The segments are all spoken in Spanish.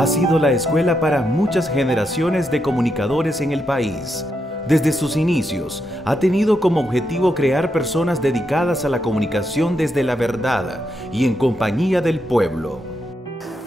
Ha sido la escuela para muchas generaciones de comunicadores en el país. Desde sus inicios, ha tenido como objetivo crear personas dedicadas a la comunicación desde la verdad y en compañía del pueblo.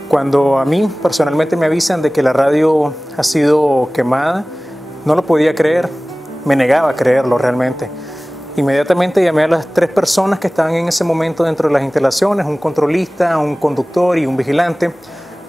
Cuando a mí personalmente me avisan de que la radio ha sido quemada, no lo podía creer, me negaba a creerlo realmente. Inmediatamente llamé a las tres personas que estaban en ese momento dentro de las instalaciones, un controlista, un conductor y un vigilante.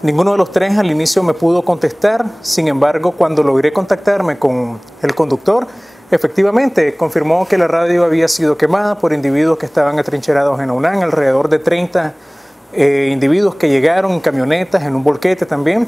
Ninguno de los tres al inicio me pudo contestar, sin embargo, cuando logré contactarme con el conductor, efectivamente confirmó que la radio había sido quemada por individuos que estaban atrincherados en UNAM, alrededor de 30 eh, individuos que llegaron en camionetas, en un volquete también.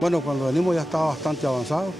Bueno, cuando venimos ya estaba bastante avanzado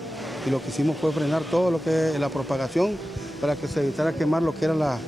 y lo que hicimos fue frenar todo lo que es la propagación para que se evitara quemar lo que eran las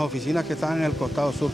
oficinas que estaban en el costado sur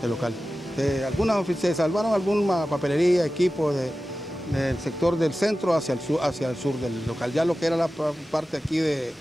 del local. De algunas se salvaron alguna papelería, equipo del sector del centro hacia el, sur, hacia el sur del local. Ya lo que era la parte aquí de,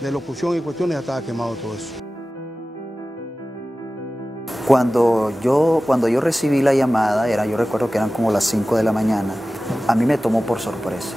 de locución y cuestiones ya estaba quemado todo eso. Cuando yo, cuando yo recibí la llamada, era, yo recuerdo que eran como las 5 de la mañana, a mí me tomó por sorpresa.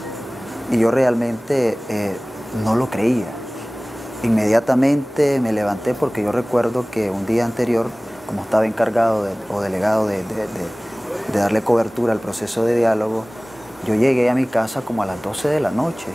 Y yo realmente eh, no lo creía. Inmediatamente me levanté porque yo recuerdo que un día anterior, como estaba encargado o delegado de, darle cobertura al proceso de diálogo, yo llegué a mi casa como a las 12 de la noche.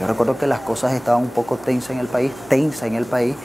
Yo recuerdo que las cosas estaban un poco tensas en el país, tensa en el país.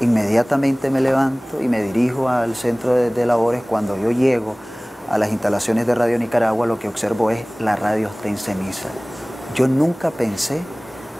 Inmediatamente me levanto y me dirijo al centro de, labores. Cuando yo llego a las instalaciones de Radio Nicaragua, lo que observo es la radio está. Yo nunca pensé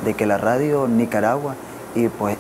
de que la radio Nicaragua y pues,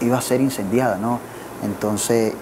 iba a ser incendiada, ¿no? Entonces,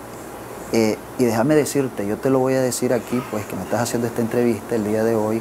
eh, y déjame decirte, yo te lo voy a decir aquí, pues que me estás haciendo esta entrevista el día de hoy,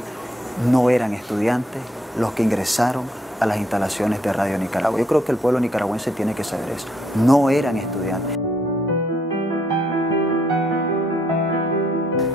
no eran estudiantes los que ingresaron a las instalaciones de Radio Nicaragua. Yo creo que el pueblo nicaragüense tiene que saber eso. No eran estudiantes.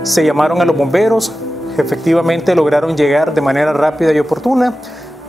Se llamaron a los bomberos, efectivamente lograron llegar de manera rápida y oportuna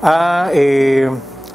a eh,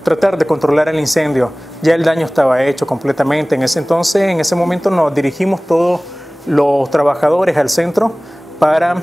tratar de controlar el incendio. Ya el daño estaba hecho completamente. En ese entonces, en ese momento nos dirigimos todos los trabajadores al centro para,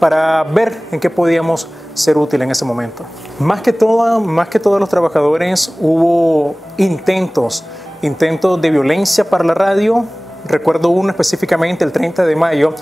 para ver en qué podíamos ser útil en ese momento. Más que, todo, más que todos los trabajadores hubo intentos, intentos de violencia para la radio. Recuerdo uno específicamente el 30 de mayo,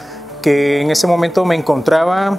que en ese momento me encontraba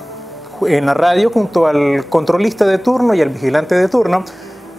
en la radio junto al controlista de turno y al vigilante de turno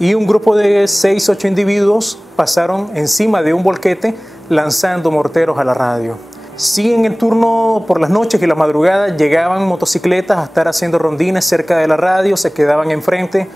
y un grupo de 6, 8 individuos pasaron encima de un volquete lanzando morteros a la radio. Sí, en el turno por las noches y la madrugada llegaban motocicletas a estar haciendo rondines cerca de la radio, se quedaban enfrente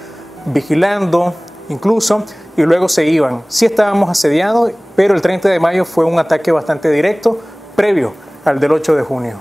vigilando incluso y luego se iban. Sí estábamos asediados, pero el 30 de mayo fue un ataque bastante directo previo al del 8 de junio.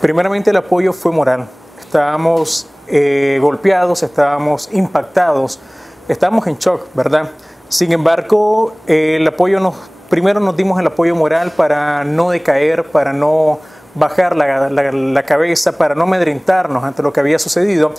Primeramente el apoyo fue moral. Estábamos eh, golpeados, estábamos impactados, estábamos en shock, ¿verdad? Sin embargo, el apoyo nos, primero nos dimos el apoyo moral para no decaer, para no bajar la, la cabeza, para no amedrentarnos ante lo que había sucedido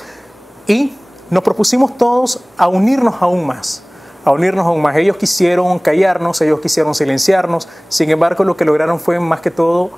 y nos propusimos todos a unirnos aún más a unirnos aún más. Ellos quisieron callarnos, ellos quisieron silenciarnos, sin embargo lo que lograron fue más que todo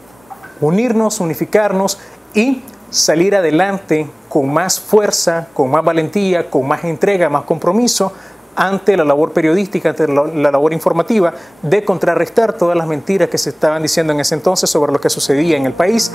unirnos, unificarnos y salir adelante con más fuerza, con más valentía, con más entrega, más compromiso ante la labor periodística, ante la labor informativa, de contrarrestar todas las mentiras que se estaban diciendo en ese entonces sobre lo que sucedía en el país.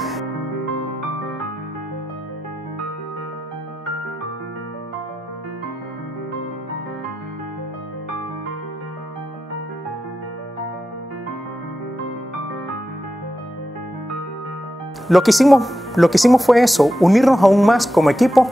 Lo que hicimos, lo que hicimos fue eso, unirnos aún más como equipo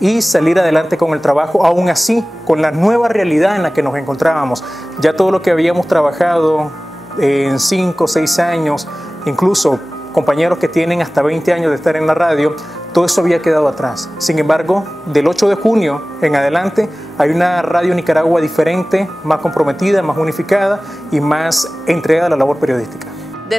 y salir adelante con el trabajo, aún así, con la nueva realidad en la que nos encontrábamos. Ya todo lo que habíamos trabajado en 5 o 6 años, incluso compañeros que tienen hasta 20 años de estar en la radio, todo eso había quedado atrás. Sin embargo, del 8 de junio en adelante hay una radio Nicaragua diferente, más comprometida, más unificada y más entregada a la labor periodística. De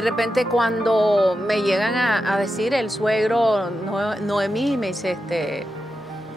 repente cuando me llegan a, decir el suegro Noemí, me dice, este,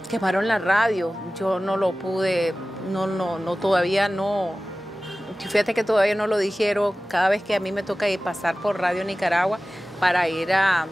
quemaron la radio, yo no lo pude, no, no, no, todavía no, fíjate que todavía no lo dijeron, cada vez que a mí me toca pasar por Radio Nicaragua para ir a,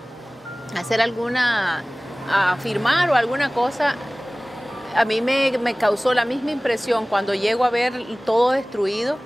hacer alguna, a firmar o alguna cosa, a mí me causó la misma impresión cuando llego a ver todo destruido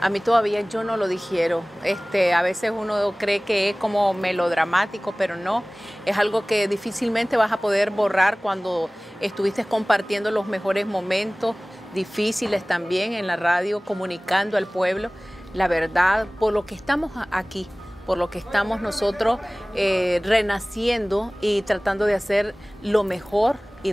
a mí todavía yo no lo digiero. Este, a veces uno cree que es como melodramático, pero no. Es algo que difícilmente vas a poder borrar cuando estuviste compartiendo los mejores momentos, difíciles también en la radio, comunicando al pueblo la verdad por lo que estamos aquí por lo que estamos nosotros eh, renaciendo y tratando de hacer lo mejor y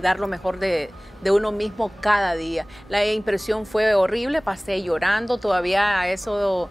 dar lo mejor de, uno mismo cada día. La impresión fue horrible, pasé llorando, todavía a eso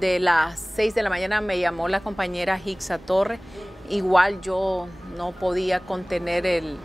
de las 6 de la mañana me llamó la compañera Hixa Torres, igual yo no podía contener el,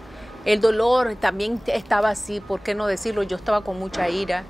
el dolor, también estaba así, ¿por qué no decirlo? Yo estaba con mucha ira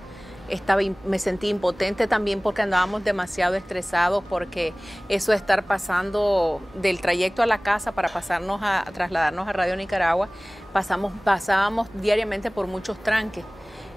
estaba, me sentí impotente también porque andábamos demasiado estresados porque eso de estar pasando del trayecto a la casa para pasarnos a, trasladarnos a Radio Nicaragua, pasamos, pasábamos diariamente por muchos tranques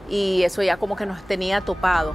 y eso ya como que nos tenía topado.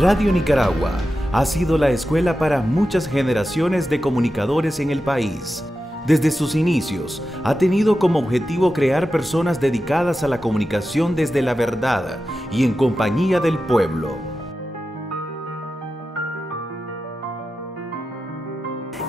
Radio Nicaragua ha sido la escuela para muchas generaciones de comunicadores en el país desde sus inicios, ha tenido como objetivo crear personas dedicadas a la comunicación desde la verdad y en compañía del pueblo.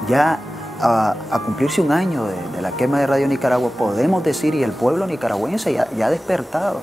Ya a, cumplirse un año de, la quema de Radio Nicaragua, podemos decir, y el pueblo nicaragüense ya, ha despertado,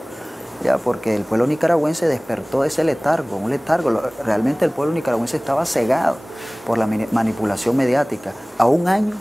ya porque el pueblo nicaragüense despertó de ese letargo, un letargo. Realmente el pueblo nicaragüense estaba cegado por la manipulación mediática. A un año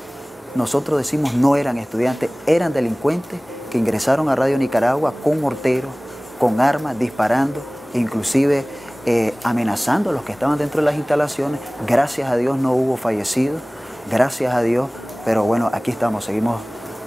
nosotros decimos no eran estudiantes, eran delincuentes que ingresaron a Radio Nicaragua con morteros, con armas, disparando, inclusive eh, amenazando a los que estaban dentro de las instalaciones. Gracias a Dios no hubo fallecidos, gracias a Dios, pero bueno, aquí estamos, seguimos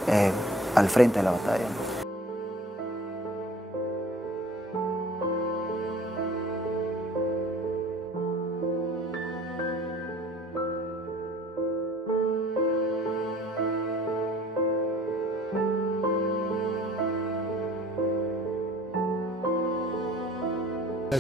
eh, al frente de la batalla.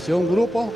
Un grupo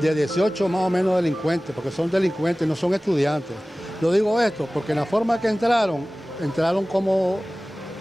de 18 más o menos delincuentes, porque son delincuentes, no son estudiantes. Lo digo esto porque la forma que entraron, entraron como,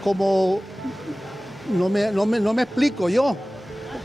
como no me, no me, no me explico yo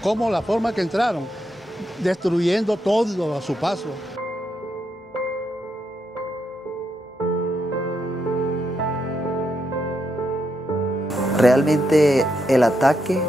cómo la forma que entraron, destruyendo todo a su paso. Realmente el ataque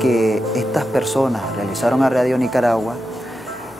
que estas personas realizaron a Radio Nicaragua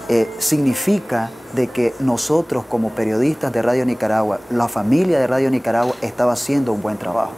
eh, significa de que nosotros como periodistas de Radio Nicaragua, la familia de Radio Nicaragua estaba haciendo un buen trabajo.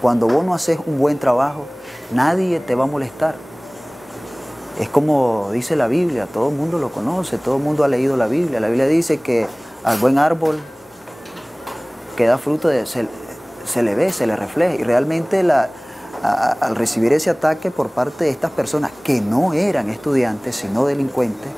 Cuando vos no haces un buen trabajo, nadie te va a molestar. Es como dice la Biblia, todo el mundo lo conoce, todo el mundo ha leído la Biblia. La Biblia dice que al buen árbol que da fruto de, se, se le ve, se le refleja. Y realmente la, al recibir ese ataque por parte de estas personas que no eran estudiantes, sino delincuentes,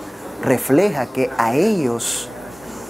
refleja que a ellos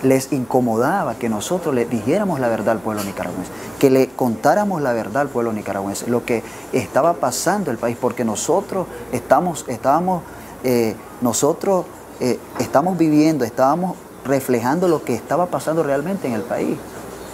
les incomodaba que nosotros le dijéramos la verdad al pueblo nicaragüense, que le contáramos la verdad al pueblo nicaragüense, lo que estaba pasando en el país, porque nosotros estamos, estábamos, eh, nosotros eh, estamos viviendo, estábamos reflejando lo que estaba pasando realmente en el país.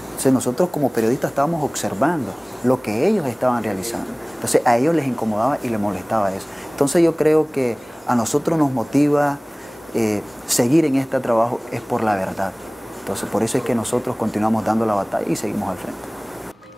Entonces nosotros como periodistas estábamos observando lo que ellos estaban realizando. Entonces a ellos les incomodaba y les molestaba eso. Entonces yo creo que a nosotros nos motiva eh, seguir en este trabajo es por la verdad. Entonces por eso es que nosotros continuamos dando la batalla y seguimos al frente.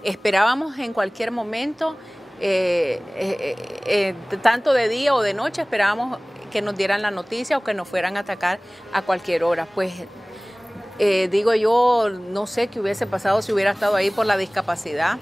Esperábamos en cualquier momento, eh, eh, tanto de día o de noche, esperábamos que nos dieran la noticia o que nos fueran a atacar a cualquier hora. Pues digo yo, no sé qué hubiese pasado si hubiera estado ahí por la discapacidad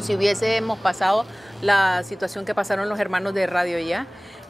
si hubiésemos pasado la situación que pasaron los hermanos de Radio Ya,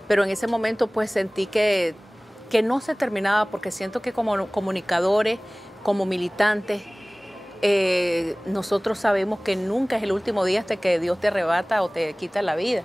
pero en ese momento pues sentí que, que no se terminaba porque siento que como comunicadores, como militantes, eh, nosotros sabemos que nunca es el último día hasta que Dios te arrebata o te quita la vida,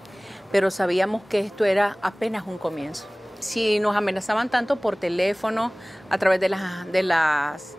pero sabíamos que esto era apenas un comienzo. Si nos amenazaban tanto por teléfono, a través de las, de las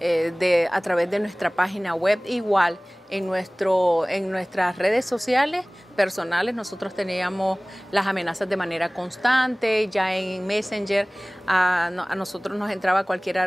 eh, de, a través de nuestra página web. Igual en, nuestro, en nuestras redes sociales personales nosotros teníamos las amenazas de manera constante, ya en Messenger a, nosotros nos entraba a cualquier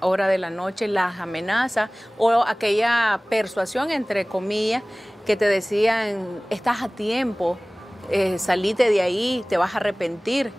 hora de la noche las amenazas o aquella persuasión entre comillas que te decían estás a tiempo, eh, salite de ahí, te vas a arrepentir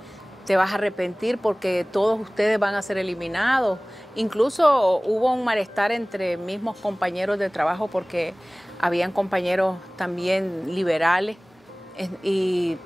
te vas a arrepentir porque todos ustedes van a ser eliminados. Incluso hubo un malestar entre mismos compañeros de trabajo porque habían compañeros también liberales y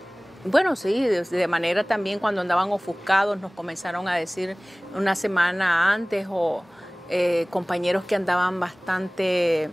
bueno, sí, de, manera también cuando andaban ofuscados nos comenzaron a decir una semana antes o eh, compañeros que andaban bastante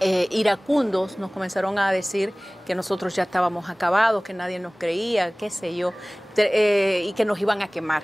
eh, iracundos nos comenzaron a decir que nosotros ya estábamos acabados, que nadie nos creía, qué sé yo, eh, y que nos iban a quemar.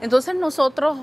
Entonces nosotros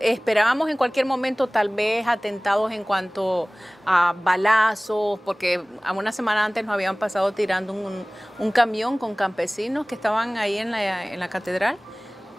esperábamos en cualquier momento tal vez atentados en cuanto a balazos, porque a una semana antes nos habían pasado tirando un, camión con campesinos que estaban ahí en la, catedral,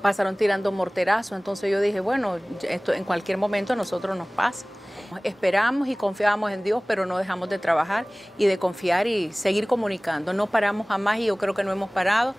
pasaron tirando morterazos, entonces yo dije, bueno, esto en cualquier momento a nosotros nos pasa. Esperamos y confiamos en Dios, pero no dejamos de trabajar y de confiar y seguir comunicando. No paramos jamás y yo creo que no hemos parado.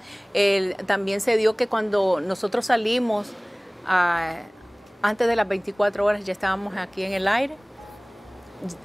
también se dio que cuando nosotros salimos, ah, antes de las 24 horas ya estábamos aquí en el aire.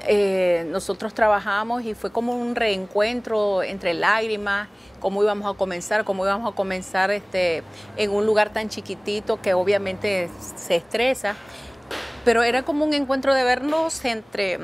Eh, nosotros trabajamos y fue como un reencuentro entre lágrimas, cómo íbamos a comenzar, cómo íbamos a comenzar este, en un lugar tan chiquitito que obviamente se estresa pero era como un encuentro de vernos entre,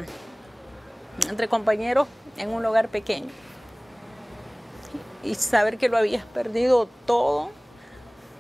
entre compañeros en un lugar pequeño. Y saber que lo habías perdido todo,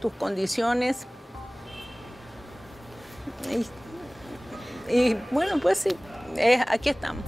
tus condiciones. Y, bueno, pues sí, aquí estamos.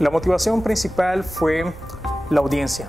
La motivación principal fue la audiencia,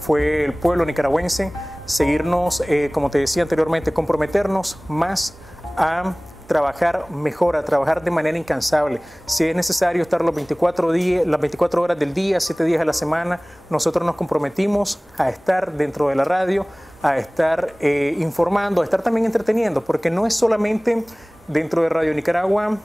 fue el pueblo nicaragüense seguirnos, eh, como te decía anteriormente, comprometernos más a trabajar mejor, a trabajar de manera incansable. Si es necesario estar los 24 días, las 24 horas del día, 7 días a la semana, nosotros nos comprometimos a estar dentro de la radio, a estar eh, informando, a estar también entreteniendo, porque no es solamente dentro de Radio Nicaragua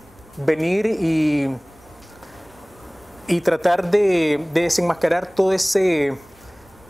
venir y, y tratar de desenmascarar todo ese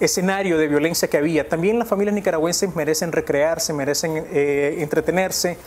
escenario de violencia que había. También las familias nicaragüenses merecen recrearse, merecen eh, entretenerse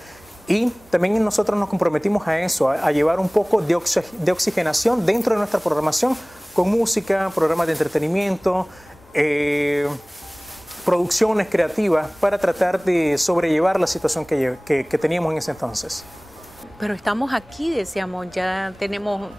y también nosotros nos comprometimos a eso, a, llevar un poco de, oxigenación dentro de nuestra programación con música, programas de entretenimiento, eh, producciones creativas para tratar de sobrellevar la situación que, que teníamos en ese entonces. Pero estamos aquí, decíamos, ya tenemos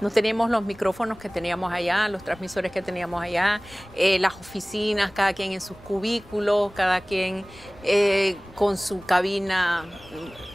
no tenemos los micrófonos que teníamos allá, los transmisores que teníamos allá, eh, las oficinas, cada quien en sus cubículos, cada quien eh, con su cabina.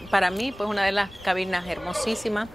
Para mí, pues una de las cabinas hermosísimas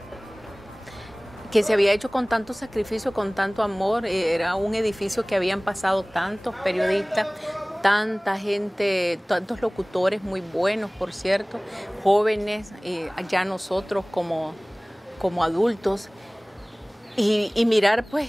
que se había hecho con tanto sacrificio, con tanto amor. Eh, era un edificio que habían pasado tantos periodistas, tanta gente, tantos locutores muy buenos, por cierto, jóvenes, ya nosotros como, como adultos y, mirar pues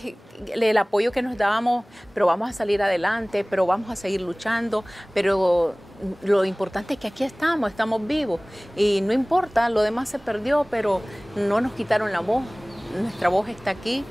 el apoyo que nos dábamos, pero vamos a salir adelante, pero vamos a seguir luchando, pero lo importante es que aquí estamos, estamos vivos y no importa, lo demás se perdió, pero no nos quitaron la voz, nuestra voz está aquí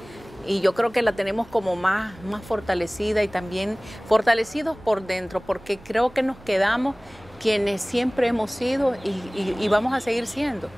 y yo creo que la tenemos como más, más fortalecida y también fortalecidos por dentro, porque creo que nos quedamos quienes siempre hemos sido y vamos a seguir siendo.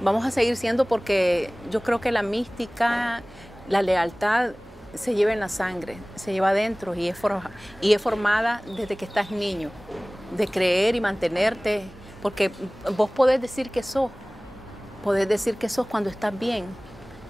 Vamos a seguir siendo porque yo creo que la mística la lealtad se lleva en la sangre, se lleva adentro y es, y es formada desde que estás niño, de creer y mantenerte, porque vos podés decir que sos, podés decir que sos cuando estás bien,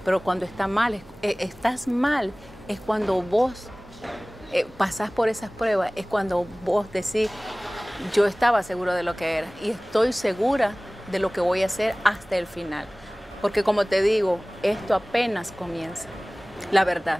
pero cuando estás mal, eh, estás mal es cuando vos eh, pasás por esas pruebas, es cuando vos decís, yo estaba seguro de lo que era y estoy segura de lo que voy a hacer hasta el final. Porque como te digo, esto apenas comienza la verdad.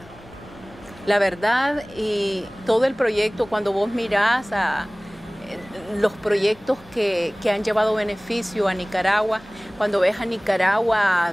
La verdad y todo el proyecto, cuando vos mirás a eh, los proyectos que, han llevado beneficio a Nicaragua, cuando ves a Nicaragua,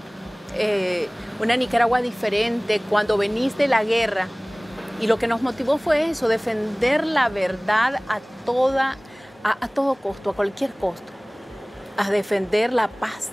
eh, una Nicaragua diferente, cuando venís de la guerra, y lo que nos motivó fue eso, defender la verdad a, toda, a todo costo, a cualquier costo. A defender la paz.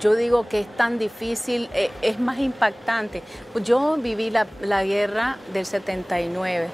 Yo digo que es tan difícil, eh, es más impactante. Yo viví la, guerra del 79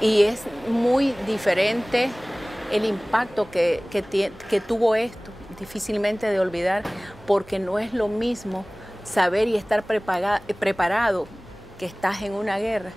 y es muy diferente el impacto que, que tuvo esto, difícilmente de olvidar, porque no es lo mismo saber y estar preparado que estás en una guerra,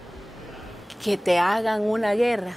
que te hagan una guerra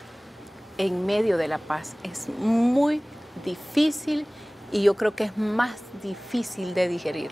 en medio de la paz. Es muy difícil y yo creo que es más difícil de digerir.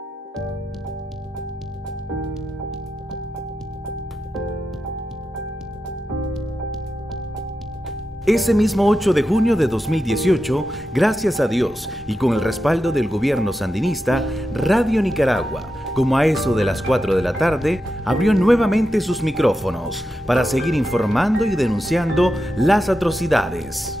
Ese mismo 8 de junio de 2018, gracias a Dios y con el respaldo del gobierno sandinista, Radio Nicaragua, como a eso de las 4 de la tarde, abrió nuevamente sus micrófonos para seguir informando y denunciando las atrocidades.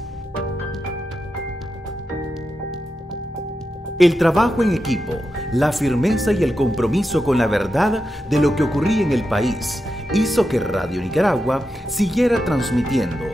El trabajo en equipo, la firmeza y el compromiso con la verdad de lo que ocurría en el país hizo que Radio Nicaragua siguiera transmitiendo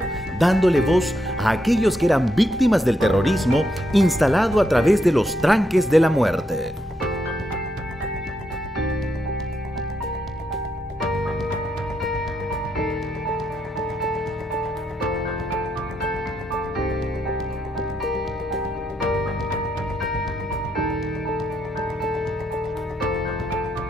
dándole voz a aquellos que eran víctimas del terrorismo instalado a través de los tranques de la muerte.